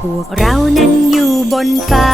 พวกเรานั้นอยู่บนฟ้า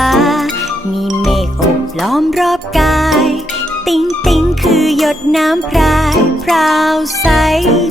มีเมฆอบล้อมรอบกาย ติ๊งติ๊งคือหยดน้ำพราย พราวใส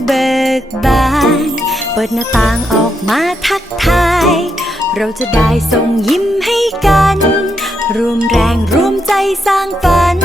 เบิกบาน เปิดหน้าต่างออกมาทักทาย เราจะได้ส่งยิ้มให้กัน รวมแรงรวมใจสร้างฝัน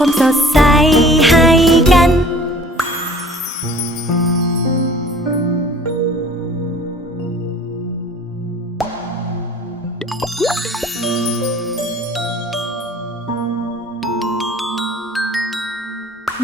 ความสดใสให้กัน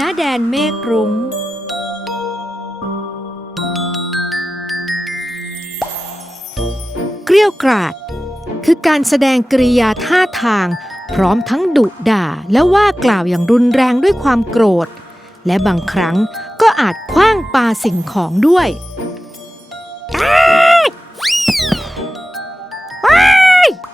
ณแดนเมฆรุง้ง เกลี้ยวกราด คือการแสดงกริยาท่าทาง พร้อมทั้งดุด่าและว่ากล่าวอย่างรุนแรงด้วยความโกรธ และบางครั้งก็อาจคว้างปาสิ่งของด้วย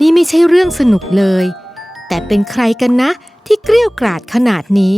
นี่ไม่ใช่เรื่องสนุกเลย แต่เป็นใครกันนะที่เกลี้ยวกราดขนาดนี้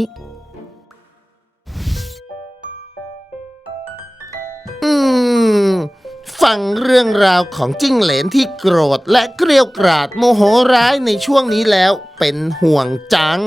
ฟังเรื่องราวของจิ้งเหลนที่โกรธและเกลียวกราดโมโหร้ายในช่วงนี้แล้วเป็นห่วงจัง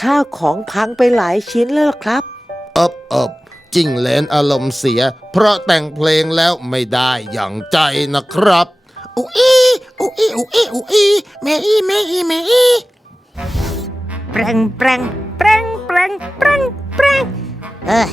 ข้าวของพังไปหลายชิ้นแล้วล่ะครับ อบอบจิ้งเหลนอารมณ์เสีย เพราะแต่งเพลงแล้วไม่ได้อย่างใจนะครับอุอีอุอีอุอีอุอีแม่อีแม่อีแม่อีแปรงแปรงแปรงแปรงแปรงแปรงเออ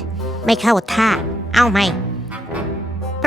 ไม่เข้าท่า เอาไหมแ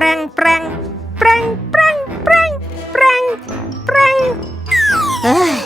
ปรงแปรงแปรงแปรงแปรงแปรงแปรงเอ้ย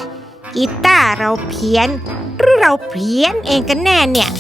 กีตาร์เราเพี้ยน หรือเราเพี้ยนเองกันแน่เนี่ย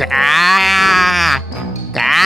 กากา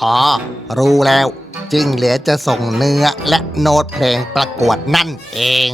อ๋อ รู้แล้ว จึงเหลือจะส่งเนื้อและโน้ตเพลงประกวดนั่นเอง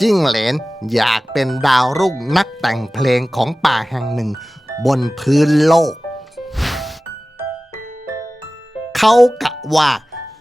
จิ้งเหลนอยากเป็นดาวรุ่งนักแต่งเพลงของป่าแห่งหนึ่ง บนพื้นโลก เขากะว่า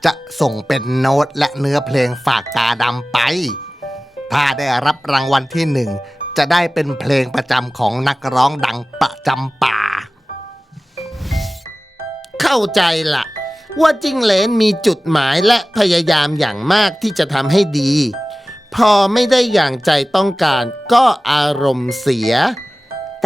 จะส่งเป็นโน้ตและเนื้อเพลงฝากกาดำไป ถ้าได้รับรางวัลที่หนึ่งจะได้เป็นเพลงประจำของนักร้องดังประจำป่า เข้าใจละว่าจิ้งเหลนมีจุดหมายและพยายามอย่างมากที่จะทำให้ดี พอไม่ได้อย่างใจต้องการก็อารมณ์เสีย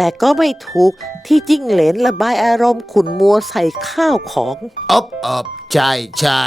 แต่ก็ไม่ถูกที่จิ้งเหลนระบายอารมณ์ขุนมัวใส่ข้าวของ อบอบใช่ใช่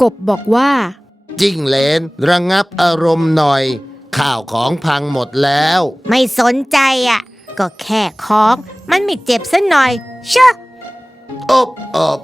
กบบอกว่า จิ้งเหลนระงับอารมณ์หน่อย ข้าวของพังหมดแล้ว ไม่สนใจอะ ก็แค่ของมันไม่เจ็บซะหน่อย เชอะอบอบ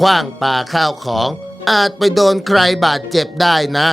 คว้างปาข้าวของ อาจไปโดนใครบาดเจ็บได้นะ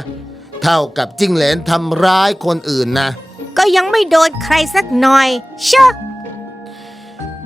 เท่ากับจิ้งเหลนทำร้ายคนอื่นนะ ก็ยังไม่โดนใครสักหน่อย เชอะ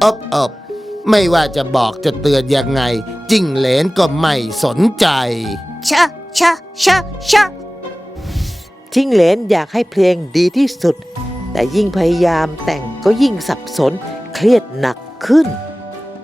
อบอบไม่ว่าจะบอกจะเตือนยังไง จิ้งเหลนก็ไม่สนใจ เชอะเชอะเชอะเชอะจิ้งเหลนอยากให้เพลงดีที่สุด แต่ยิ่งพยายามแต่งก็ยิ่งสับสนเครียดหนักขึ้น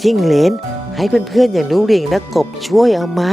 จิ้งเหลนให้เพื่อนๆอย่างนุริงและกบช่วยเอาไหม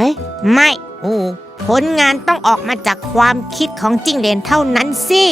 ไม่ อืม ผลงานต้องออกมาจากความคิดของจิ้งเหลนเท่านั้นสิ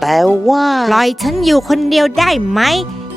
แต่ว่า ปล่อยฉันอยู่คนเดียวได้ไหม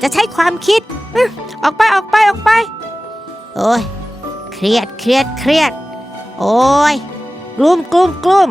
จะใช้ความคิดอื้อออกไปออกไปออกไป โอ้ย เครียดเครียดเครียด โอ้ย กลุ้มกลุ้มกลุ้ม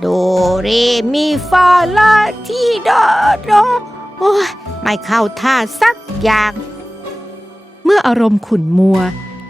โดเรมีฟาลาทีโดโดโอ้ยไม่เข้าท่าสักอย่าง เมื่ออารมณ์ขุ่นมัว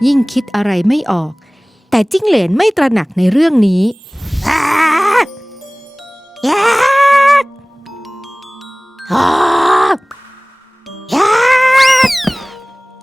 ยิ่งคิดอะไรไม่ออก แต่จิ้งเหลนไม่ตระหนักในเรื่องนี้ยากยากยาก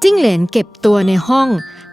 จิ้งเหลนเก็บตัวในห้อง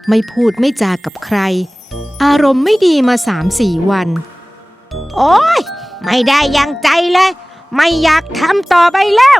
ไม่พูดไม่จากับใคร อารมณ์ไม่ดีมาสามสี่วัน โอ้ย ไม่ได้ยังใจเลย ไม่อยากทำต่อไปแล้ว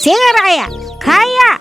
เสียงอะไรอะ ใครอะ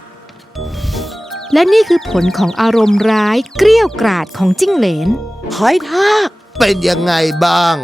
และนี่คือผลของอารมณ์ร้ายเกลี้ยวกราดของจิ้งเหลน หอยทากเป็นยังไงบ้าง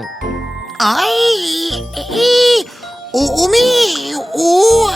ไอ้อีอูอูมีอูอ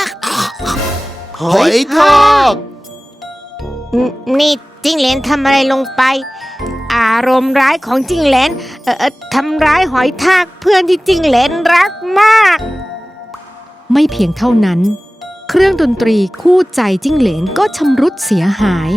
ะหอยทากนนี่จิ้งเหลนทำอะไรลงไป อารมณ์ร้ายของจิ้งเหลนเอ่อเอ่อทำร้ายหอยทากเพื่อนที่จิ้งเหลนรักมาก ไม่เพียงเท่านั้น เครื่องดนตรีคู่ใจจิ้งเหลนก็ชำรุดเสียหาย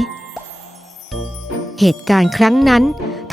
เหตุการณ์ครั้งนั้น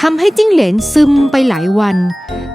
ทำให้จิ้งเหลนซึมไปหลายวัน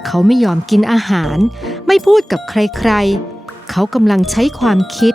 เขาไม่ยอมกินอาหาร ไม่พูดกับใครๆ เขากำลังใช้ความคิด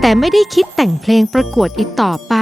แต่ไม่ได้คิดแต่งเพลงประกวดอีกต่อไป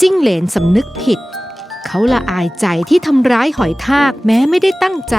จิ้งเหลนสำนึกผิด เขาละอายใจที่ทำร้ายหอยทากแม้ไม่ได้ตั้งใจ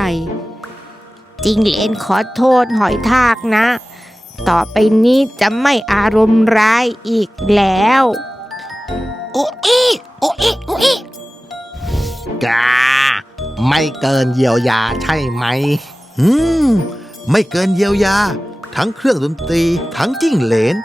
จิ้งเหลนขอโทษหอยทากนะ ต่อไปนี้จะไม่อารมณ์ร้ายอีกแล้ว โออีโออีโออีกาไม่เกินเยียวยาใช่ไหม อืม ไม่เกินเยียวยา ทั้งเครื่องดนตรีทั้งจิ้งเหลน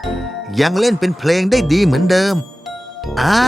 ยังเล่นเป็นเพลงได้ดีเหมือนเดิมอ่า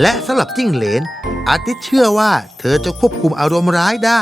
และสำหรับจิ้งเหลน อาทิตย์เชื่อว่าเธอจะควบคุมอารมณ์ร้ายได้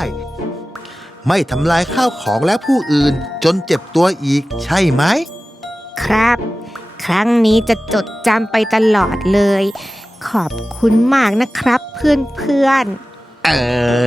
ไม่ทำลายข้าวของและผู้อื่น จนเจ็บตัวอีกใช่ไหม ครับ ครั้งนี้จะจดจำไปตลอดเลย ขอบคุณมากนะครับเพื่อนเพื่อนๆเออ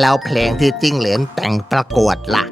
แล้วเพลงที่จิ้งเหลนแต่งประกวดล่ะ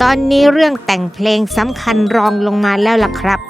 ตอนนี้เรื่องแต่งเพลงสำคัญรองลงมาแล้วล่ะครับ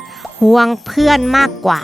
ห่วงเพื่อนมากกว่า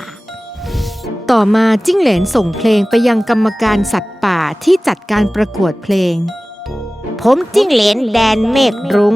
ต่อมาจิ้งเหลนส่งเพลงไปยังกรรมการสัตว์ป่าที่จัดการประกวดเพลง ผมจิ้งเหลนแดนเมฆรุง้ง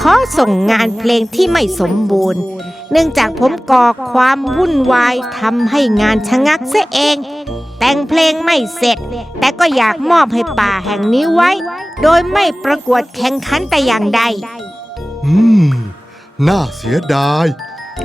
ขอส่งงานเพลงที่ไม่สมบูรณ์ เนื่องจากผมก่อความวุ่นวายทำให้งานชะงักเสียเอง แต่งเพลงไม่เสร็จ แต่ก็อยากมอบให้ป่าแห่งนี้ไว้ โดยไม่ประกวดแข่งขันแต่อย่างใด อืม น่าเสียดาย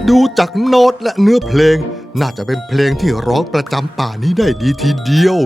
ดูจากโน้ตและเนื้อเพลง น่าจะเป็นเพลงที่ร้องประจำป่านี้ได้ดีทีเดียว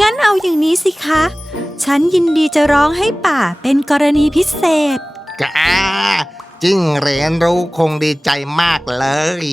งั้นเอาอย่างนี้สิคะ ฉันยินดีจะร้องให้ป่าเป็นกรณีพิเศษ กาจิ้งเหรนรู้คงดีใจมากเลย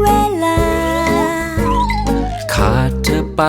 เวลา ขาดเธอไป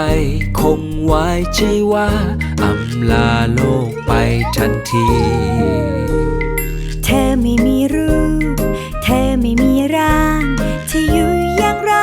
คงไว้ใจว่า อำลาโลกไปทันที เธอไม่มีรูป เธอไม่มีร่างเธออยู่อย่างไร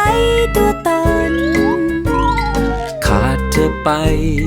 ตัวตน ขาดเธอไป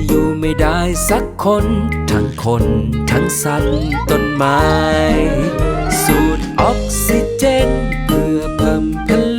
อยู่ไม่ได้สักคน ทั้งคนทั้งสัตว์ต้นไม้ สูดออกซิเจน เพื่อเพิ่มพลัง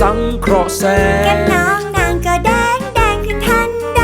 สังเคราะห์แสแก้งมน้องนางก็แดงแดงขึ้นทันใด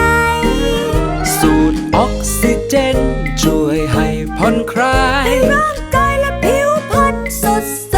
สูดออกซิเจน ช่วยให้ผ่อนคลายร่างกายและผิวพรรณสดใส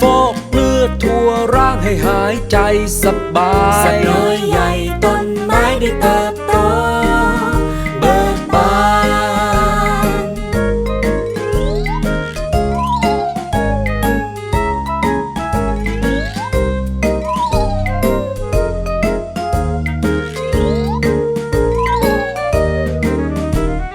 ฟอกเลือดทั่วร่างให้หายใจสบายสัตว์น้อยใหญ่ต้นไม้ได้เติบ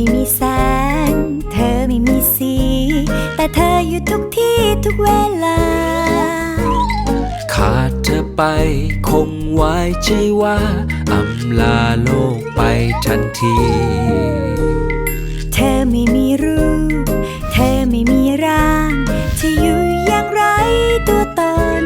ไม่มีแสง เธอไม่มีสี แต่เธออยู่ทุกที่ทุกเวลา ขาดเธอไปคงไว้ใจว่าอำลาโลกไปทันที เธอไม่มีรูป เธอไม่มีร่างเธออยู่อย่างไรตัวตน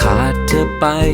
ขาดเธอไปอยู่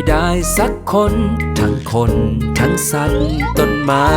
ไม่ได้สักคน ทั้งคนทั้งสัตว์ต้นไม้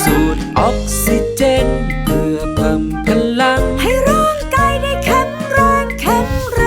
สูดออกซิเจน เพื่อเพิ่มพลัง ให้ร่างกายได้แข็งแรงแข็งแร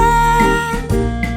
ง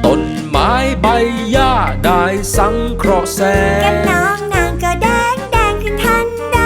ต้นไม้ใบหญ้าได้สังเคราะห์แสแก้มงน้องนางก็แดงแดงขึ้นทันใด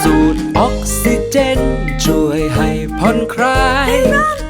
สูดออกซิเจน ช่วยให้ผ่อนคลายให้ร่าง